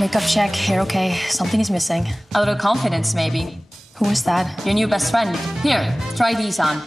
Makeup check, hair okay. Something is missing. A little confidence, maybe. Who is that? Your new best friend. Here, try these on.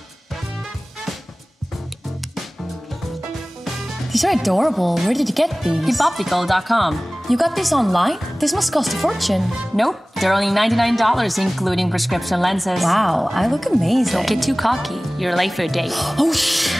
These are adorable. Where did you get these? Hipoptical.com. You got these online? This must cost a fortune. Nope, they're only $99, including prescription lenses. Wow, I look amazing. Don't get too cocky. You're late for a date. Oh, shh.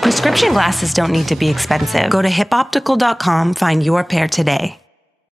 Prescription glasses don't need to be expensive. Go to hipoptical.com, find your pair today.